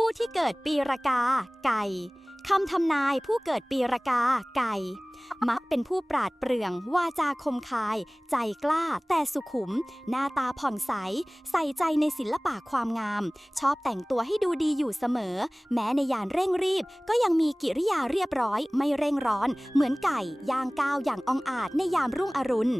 ผู้ที่เกิดปีรากา ไก่คำทำนายผู้เกิดปีรากา ไก่ มักเป็นผู้ปราดเปรื่องวาจาคมคาย ใจกล้าแต่สุขุม หน้าตาผ่องใส ใส่ใจในศิลปะความงาม ชอบแต่งตัวให้ดูดีอยู่เสมอ แม้ในยานเร่งรีบ ก็ยังมีกิริยาเรียบร้อย ไม่เร่งร้อน เหมือนไก่ย่างก้าวอย่างองอาจในยามรุ่งอรุณ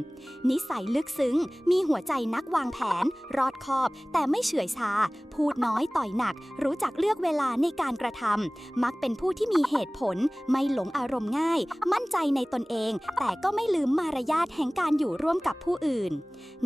นิสัยลึกซึ้ง มีหัวใจนักวางแผน รอดคอบ แต่ไม่เฉื่อยชา พูดน้อยต่อยหนัก รู้จักเลือกเวลาในการกระทำมักเป็นผู้ที่มีเหตุผล ไม่หลงอารมณ์ง่าย มั่นใจในตนเอง แต่ก็ไม่ลืมมารยาทแห่งการอยู่ร่วมกับผู้อื่น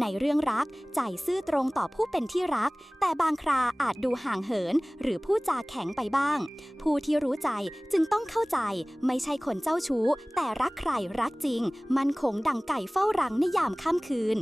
ในเรื่องรักใจซื่อตรงต่อผู้เป็นที่รัก แต่บางคราอาจดูห่างเหิน หรือพูดจาแข็งไปบ้าง ผู้ที่รู้ใจจึงต้องเข้าใจ ไม่ใช่คนเจ้าชู้ แต่รักใครรักจริง มันคงดังไก่เฝ้ารังในยามค่ำคืน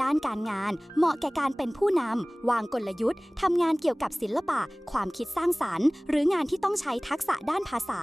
ด้านการงานเหมาะแก่การเป็นผู้นำวางกลยุทธ์ทำงานเกี่ยวกับศิลปะ ความคิดสร้างสรรค์ หรืองานที่ต้องใช้ทักษะด้านภาษา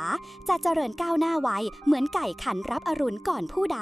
จะเจริญก้าวหน้าไวเหมือนไก่ขันรับอรุณก่อนผู้ใด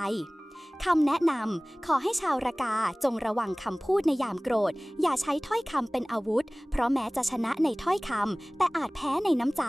คำแนะนำขอให้ชาวระกาจงระวังคำพูดในยามโกรธ อย่าใช้ถ้อยคำเป็นอาวุธ เพราะแม้จะชนะในถ้อยคำแต่อาจแพ้ในน้ำใจ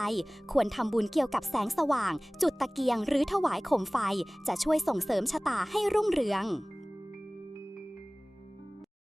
ควรทำบุญเกี่ยวกับแสงสว่าง จุดตะเกียงหรือถวายข่มไฟ จะช่วยส่งเสริมชะตาให้รุ่งเรือง